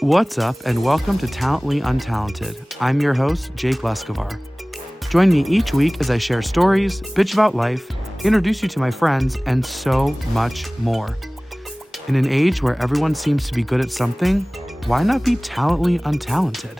What's up, and welcome to Talently Untalented. I'm your host, Jake Leskovar. Join me each week as I share stories, bitch about life, introduce you to my friends, and so much more. In an age where everyone seems to be good at something, why not be talently untalented?